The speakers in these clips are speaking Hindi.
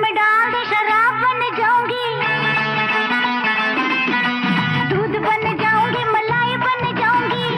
में डाल दो शराब बन जाऊँगी। दूध बन जाऊँगी, मलाई बन जाऊँगी।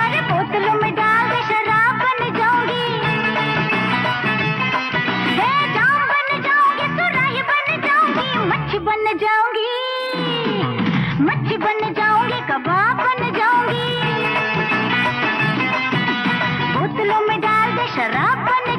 अरे बोतलों में डाल शराब बन जाऊँगी। जाम बन जाऊँगी, सुराही बन जाऊँगी, मच्छी बन जाऊँगी। मच्छी बन जाऊँगी, कबाब बन जाऊँगी। बोतलों में डाल शराब बन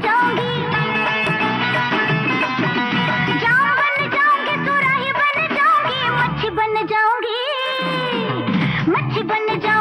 मच्छी बन जाऊँगी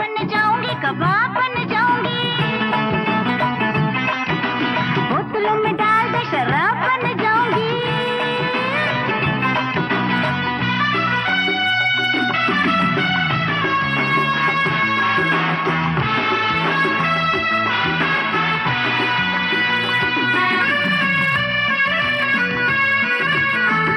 बन जाऊँगी कबाब बन